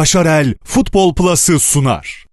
Kaşarel Futbol Plus'ı sunar.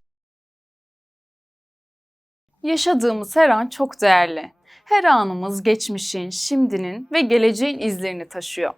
Yaşadığımız her an çok değerli. Her anımız geçmişin, şimdinin ve geleceğin izlerini taşıyor.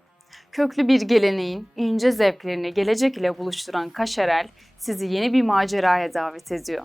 Köklü bir geleneğin ince zevklerini gelecek ile buluşturan Kaşerel sizi yeni bir maceraya davet ediyor.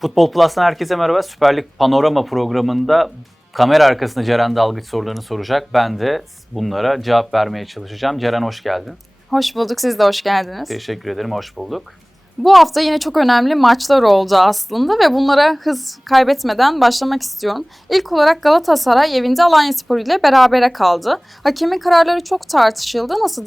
Futbol Plus'tan herkese merhaba. Süper Lig Panorama programında kamera arkasında Ceren Dalgıç sorularını soracak. Ben de bunlara cevap vermeye çalışacağım. Ceren hoş geldin. Hoş bulduk, siz de hoş geldiniz. Teşekkür ederim, hoş bulduk. Bu hafta yine çok önemli maçlar oldu aslında ve bunlara hız kaybetmeden başlamak istiyorum. İlk olarak Galatasaray evinde Alanyaspor ile berabere kaldı. Hakemin kararları çok tartışıldı. Nasıl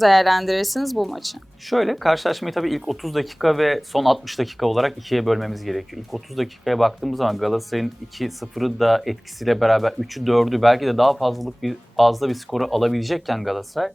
değerlendirirsiniz bu maçı? Şöyle karşılaşmayı tabii ilk 30 dakika ve son 60 dakika olarak ikiye bölmemiz gerekiyor. İlk 30 dakikaya baktığımız zaman Galatasaray'ın 2-0'ı da etkisiyle beraber 3'ü 4'ü belki de daha fazlalık bir fazla bir skoru alabilecekken Galatasaray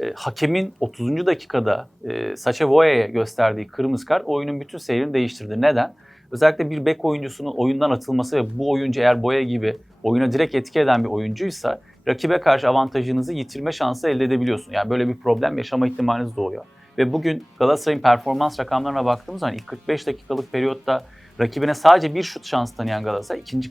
e, hakemin 30. dakikada e, Sacha Boeya'ya gösterdiği kırmızı kart oyunun bütün seyrini değiştirdi. Neden? Özellikle bir bek oyuncusunun oyundan atılması ve bu oyuncu eğer Boya gibi oyuna direkt etki eden bir oyuncuysa rakibe karşı avantajınızı yitirme şansı elde edebiliyorsun. Yani böyle bir problem yaşama ihtimaliniz doğuyor. Ve bugün Galatasaray'ın performans rakamlarına baktığımız zaman ilk 45 dakikalık periyotta rakibine sadece bir şut şansı tanıyan Galatasaray ikinci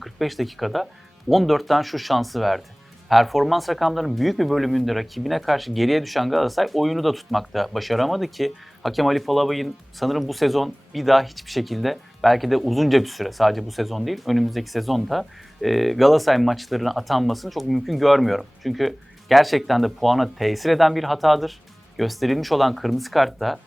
45 dakikada 14 tane şut şansı verdi performans rakamlarının büyük bir bölümünde rakibine karşı geriye düşen Galatasaray oyunu da tutmakta başaramadı ki Hakem Ali Palabay'ın sanırım bu sezon bir daha hiçbir şekilde belki de uzunca bir süre sadece bu sezon değil önümüzdeki sezonda e, Galatasaray maçlarına atanmasını çok mümkün görmüyorum. Çünkü gerçekten de puana tesir eden bir hatadır. Gösterilmiş olan kırmızı kartta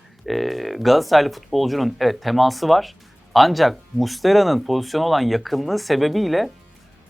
e, Galatasaraylı futbolcunun evet teması var ancak Mustera'nın pozisyona olan yakınlığı sebebiyle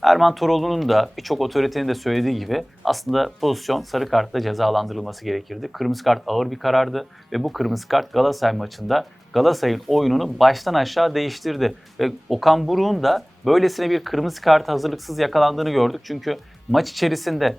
Erman Toroğlu'nun da birçok otoritenin de söylediği gibi aslında pozisyon sarı kartla cezalandırılması gerekirdi. Kırmızı kart ağır bir karardı ve bu kırmızı kart Galatasaray maçında Galatasaray'ın oyununu baştan aşağı değiştirdi. Ve Okan Buruk'un da böylesine bir kırmızı kart hazırlıksız yakalandığını gördük. Çünkü maç içerisinde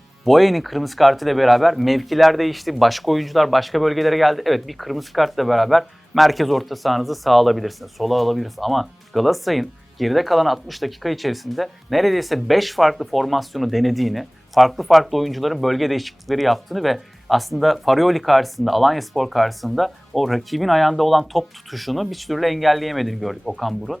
Boye'nin kırmızı kartıyla beraber mevkiler değişti. Başka oyuncular başka bölgelere geldi. Evet bir kırmızı kartla beraber merkez orta sahanızı sağ alabilirsiniz, sola alabilirsiniz. Ama Galatasaray'ın geride kalan 60 dakika içerisinde neredeyse 5 farklı formasyonu denediğini, farklı farklı oyuncuların bölge değişiklikleri yaptığını ve aslında Farioli karşısında, Alanya Spor karşısında o rakibin ayağında olan top tutuşunu bir türlü engelleyemediğini gördük Okan Burun.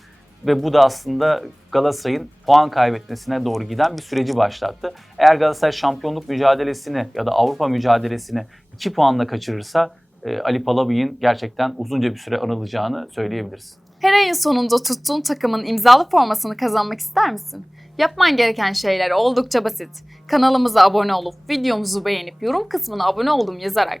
Ve bu da aslında Galatasaray'ın puan kaybetmesine doğru giden bir süreci başlattı. Eğer Galatasaray şampiyonluk mücadelesini ya da Avrupa mücadelesini 2 puanla kaçırırsa e, Ali Palabey'in gerçekten uzunca bir süre anılacağını söyleyebiliriz. Her ayın sonunda tuttuğun takımın imzalı formasını kazanmak ister misin? Yapman gereken şeyler oldukça basit. Kanalımıza abone olup videomuzu beğenip yorum kısmına abone oldum yazarak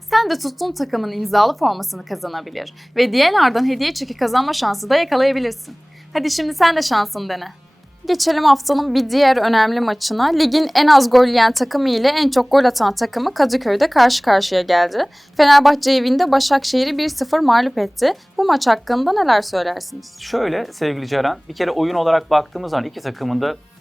sen de tuttuğun takımın imzalı formasını kazanabilir ve DNR'dan hediye çeki kazanma şansı da yakalayabilirsin. Hadi şimdi sen de şansını dene. Geçelim haftanın bir diğer önemli maçına. Ligin en az gol yiyen takımı ile en çok gol atan takımı Kadıköy'de karşı karşıya geldi. Fenerbahçe evinde Başakşehir'i 1-0 mağlup etti. Bu maç hakkında neler söylersiniz? Şöyle sevgili Ceren, bir kere oyun olarak baktığımız zaman iki takımın da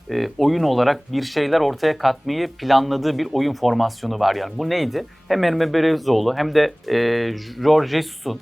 e, oyun olarak bir şeyler ortaya katmayı planladığı bir oyun formasyonu var yani. Bu neydi? Hem Emre Berezoğlu hem de e, Jorge Jesus'un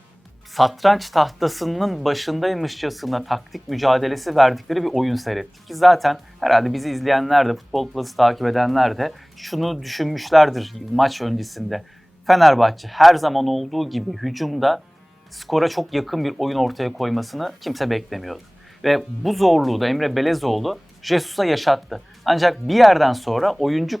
satranç tahtasının başındaymışçasına taktik mücadelesi verdikleri bir oyun seyrettik. Ki zaten herhalde bizi izleyenler de, Futbol Plus'ı takip edenler de şunu düşünmüşlerdir maç öncesinde. Fenerbahçe her zaman olduğu gibi hücumda skora çok yakın bir oyun ortaya koymasını kimse beklemiyordu. Ve bu zorluğu da Emre Belezoğlu Jesus'a yaşattı. Ancak bir yerden sonra oyuncu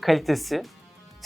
kalitesi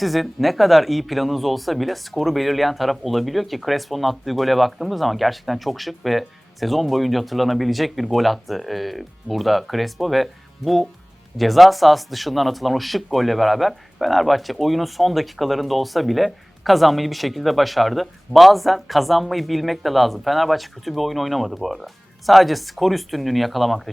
sizin ne kadar iyi planınız olsa bile skoru belirleyen taraf olabiliyor ki Crespo'nun attığı gole baktığımız zaman gerçekten çok şık ve sezon boyunca hatırlanabilecek bir gol attı e, burada Crespo ve bu ceza sahası dışından atılan o şık golle beraber Fenerbahçe oyunun son dakikalarında olsa bile kazanmayı bir şekilde başardı. Bazen kazanmayı bilmek de lazım. Fenerbahçe kötü bir oyun oynamadı bu arada. Sadece skor üstünlüğünü yakalamakta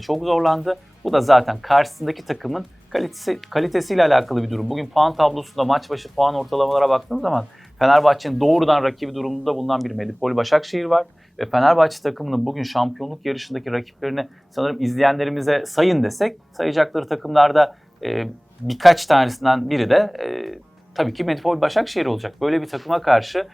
çok zorlandı. Bu da zaten karşısındaki takımın kalitesi, kalitesiyle alakalı bir durum. Bugün puan tablosunda maç başı puan ortalamalara baktığınız zaman Fenerbahçe'nin doğrudan rakibi durumunda bulunan bir Medipol Başakşehir var. Ve Fenerbahçe takımının bugün şampiyonluk yarışındaki rakiplerini sanırım izleyenlerimize sayın desek sayacakları takımlarda e, birkaç tanesinden biri de e, tabii ki Medipol Başakşehir olacak. Böyle bir takıma karşı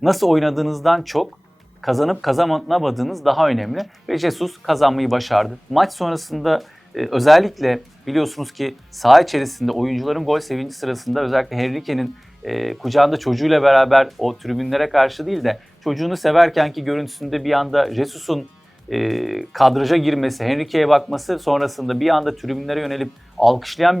nasıl oynadığınızdan çok kazanıp kazanamadığınız daha önemli. Ve Jesus kazanmayı başardı. Maç sonrasında e, özellikle biliyorsunuz ki saha içerisinde oyuncuların gol sevinci sırasında özellikle Henrique'nin e, kucağında çocuğuyla beraber o tribünlere karşı değil de çocuğunu severkenki görüntüsünde bir anda Jesus'un e, kadraja girmesi, Henrique'ye bakması sonrasında bir anda tribünlere yönelip alkışlayan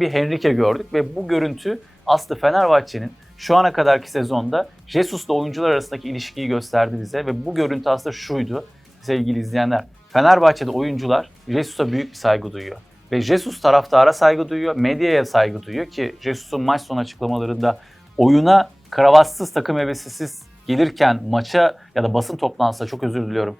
bir Henrique gördük ve bu görüntü aslında Fenerbahçe'nin şu ana kadarki sezonda Jesus'la oyuncular arasındaki ilişkiyi gösterdi bize ve bu görüntü aslında şuydu sevgili izleyenler. Fenerbahçe'de oyuncular Jesus'a büyük bir saygı duyuyor. Ve Jesus taraftara saygı duyuyor, medyaya saygı duyuyor ki Jesus'un maç sonu açıklamalarında oyuna kravatsız takım elbisesiz gelirken maça ya da basın toplantısına çok özür diliyorum.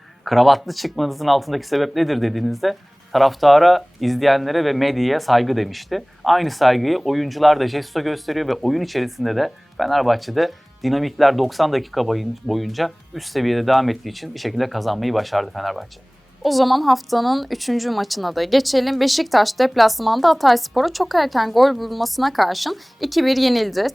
Kravatlı çıkmanızın altındaki sebep nedir dediğinizde taraftara, izleyenlere ve medyaya saygı demişti. Aynı saygıyı oyuncular da Jesus'a gösteriyor ve oyun içerisinde de Fenerbahçe'de dinamikler 90 dakika boyun- boyunca üst seviyede devam ettiği için bir şekilde kazanmayı başardı Fenerbahçe. O zaman haftanın 3. maçına da geçelim. Beşiktaş deplasmanda Hatayspor'a çok erken gol bulmasına karşın 2-1 yenildi.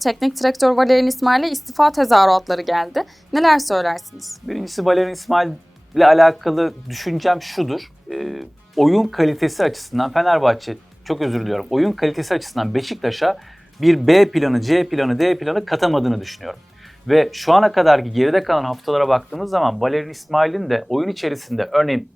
Teknik direktör Valerian İsmail'e istifa tezahüratları geldi. Neler söylersiniz? Birincisi Valerian İsmail ile alakalı düşüncem şudur. Ee, oyun kalitesi açısından Fenerbahçe, çok özür diliyorum, oyun kalitesi açısından Beşiktaş'a bir B planı, C planı, D planı katamadığını düşünüyorum. Ve şu ana kadarki geride kalan haftalara baktığımız zaman Valerian İsmail'in de oyun içerisinde örneğin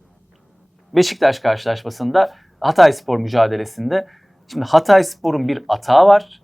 Beşiktaş karşılaşmasında Hatay Spor mücadelesinde şimdi Hatay Spor'un bir atağı var.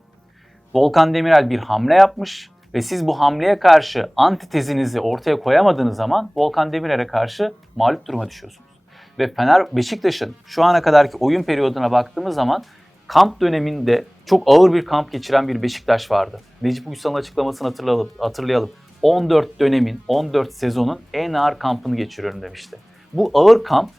Volkan Demirel bir hamle yapmış ve siz bu hamleye karşı antitezinizi ortaya koyamadığınız zaman Volkan Demirel'e karşı mağlup duruma düşüyorsunuz. Ve Fener Beşiktaş'ın şu ana kadarki oyun periyoduna baktığımız zaman kamp döneminde çok ağır bir kamp geçiren bir Beşiktaş vardı. Necip Uysal'ın açıklamasını hatırlayalım. hatırlayalım. 14 dönemin, 14 sezonun en ağır kampını geçiriyorum demişti. Bu ağır kamp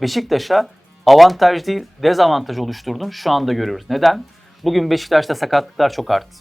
Beşiktaş'a avantaj değil dezavantaj oluşturduğunu şu anda görüyoruz. Neden? Bugün Beşiktaş'ta sakatlıklar çok arttı.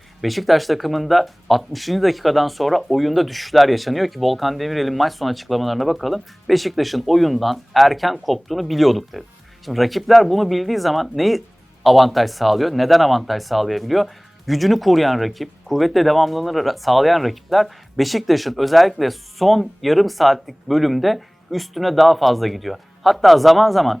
Beşiktaş takımında 60. dakikadan sonra oyunda düşüşler yaşanıyor ki Volkan Demirel'in maç sonu açıklamalarına bakalım. Beşiktaş'ın oyundan erken koptuğunu biliyorduk dedi. Şimdi rakipler bunu bildiği zaman neyi avantaj sağlıyor? Neden avantaj sağlayabiliyor? Gücünü koruyan rakip, kuvvetle devamlılığını sağlayan rakipler Beşiktaş'ın özellikle son yarım saatlik bölümde üstüne daha fazla gidiyor. Hatta zaman zaman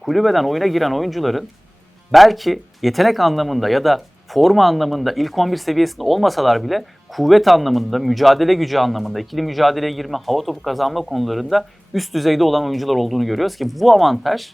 kulübeden oyuna giren oyuncuların belki yetenek anlamında ya da forma anlamında ilk 11 seviyesinde olmasalar bile kuvvet anlamında, mücadele gücü anlamında, ikili mücadeleye girme, hava topu kazanma konularında üst düzeyde olan oyuncular olduğunu görüyoruz ki bu avantaj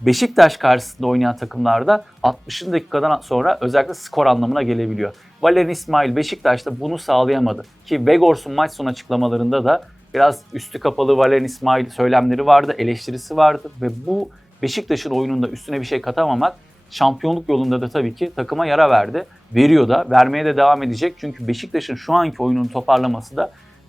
Beşiktaş karşısında oynayan takımlarda 60. dakikadan sonra özellikle skor anlamına gelebiliyor. Valerian İsmail Beşiktaş'ta bunu sağlayamadı. Ki Vegors'un maç sonu açıklamalarında da biraz üstü kapalı Valerian İsmail söylemleri vardı, eleştirisi vardı ve bu Beşiktaş'ın oyununda üstüne bir şey katamamak şampiyonluk yolunda da tabii ki takıma yara verdi. Veriyor da, vermeye de devam edecek. Çünkü Beşiktaş'ın şu anki oyununu toparlaması da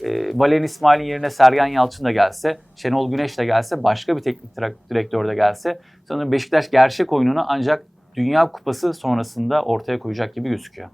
e, Valerian İsmail'in yerine Sergen Yalçın da gelse, Şenol Güneş de gelse, başka bir teknik direk- direktör de gelse sanırım Beşiktaş gerçek oyununu ancak Dünya Kupası sonrasında ortaya koyacak gibi gözüküyor.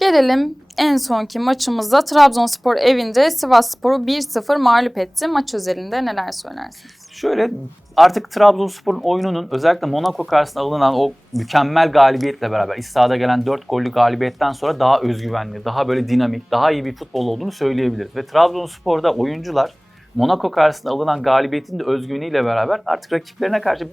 Gelelim en sonki maçımızda Trabzonspor evinde Sivasspor'u 1-0 mağlup etti. Maç özelinde neler söylersiniz? Şöyle artık Trabzonspor'un oyununun özellikle Monaco karşısında alınan o mükemmel galibiyetle beraber iç sahada gelen 4 gollü galibiyetten sonra daha özgüvenli, daha böyle dinamik, daha iyi bir futbol olduğunu söyleyebiliriz. Ve Trabzonspor'da oyuncular Monaco karşısında alınan galibiyetin de özgüveniyle beraber artık rakiplerine karşı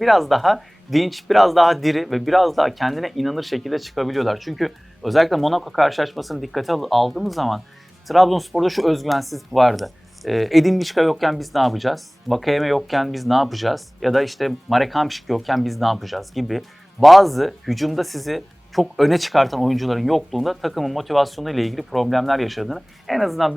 biraz daha dinç, biraz daha diri ve biraz daha kendine inanır şekilde çıkabiliyorlar. Çünkü özellikle Monaco karşılaşmasını dikkate al- aldığımız zaman Trabzonspor'da şu özgüvensizlik vardı. Ee, Edin Viška yokken biz ne yapacağız? Vakayeme yokken biz ne yapacağız? Ya da işte Marek Hamšík yokken biz ne yapacağız gibi bazı hücumda sizi çok öne çıkartan oyuncuların yokluğunda takımın motivasyonu ile ilgili problemler yaşadığını en azından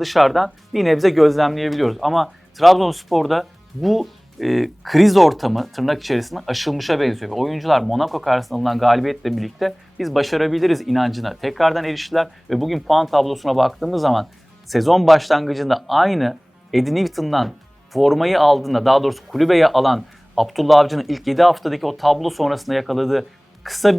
dışarıdan bir nebze gözlemleyebiliyoruz. Ama Trabzonspor'da bu e, kriz ortamı tırnak içerisinde aşılmışa benziyor. Oyuncular Monaco karşısında alınan galibiyetle birlikte biz başarabiliriz inancına tekrardan eriştiler ve bugün puan tablosuna baktığımız zaman sezon başlangıcında aynı Eddie Newton'dan formayı aldığında daha doğrusu kulübeye alan Abdullah Avcı'nın ilk 7 haftadaki o tablo sonrasında yakaladığı kısa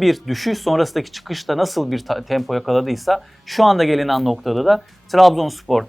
bir düşüş sonrasındaki çıkışta nasıl bir tempo yakaladıysa şu anda gelinen noktada da Trabzonspor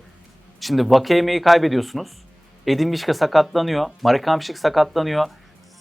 şimdi Vakeyeme'yi kaybediyorsunuz. Edin Viška sakatlanıyor. Marek Hamšík sakatlanıyor.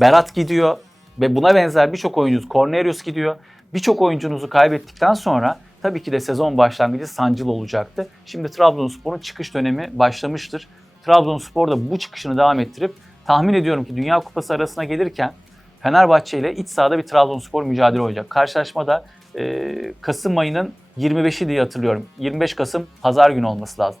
Berat gidiyor ve buna benzer birçok oyuncunuz, Cornelius gidiyor. Birçok oyuncunuzu kaybettikten sonra tabii ki de sezon başlangıcı sancılı olacaktı. Şimdi Trabzonspor'un çıkış dönemi başlamıştır. Trabzonspor da bu çıkışını devam ettirip tahmin ediyorum ki Dünya Kupası arasına gelirken Fenerbahçe ile iç sahada bir Trabzonspor mücadele olacak. Karşılaşmada Ee, Kasım ayının 25'i diye hatırlıyorum. 25 Kasım pazar günü olması lazım.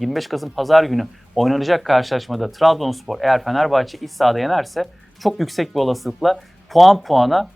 25 Kasım pazar günü oynanacak karşılaşmada Trabzonspor eğer Fenerbahçe iç sahada yenerse çok yüksek bir olasılıkla puan puana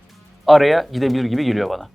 araya gidebilir gibi geliyor bana.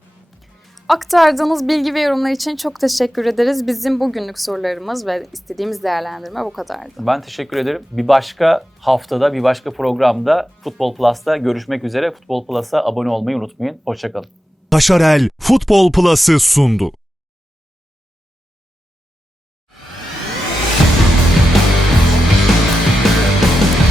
Aktardığınız bilgi ve yorumlar için çok teşekkür ederiz. Bizim bugünlük sorularımız ve istediğimiz değerlendirme bu kadardı. Ben teşekkür ederim. Bir başka haftada, bir başka programda Futbol Plus'ta görüşmek üzere. Futbol Plus'a abone olmayı unutmayın. Hoşçakalın. Taşarel Futbol Plus'ı sundu.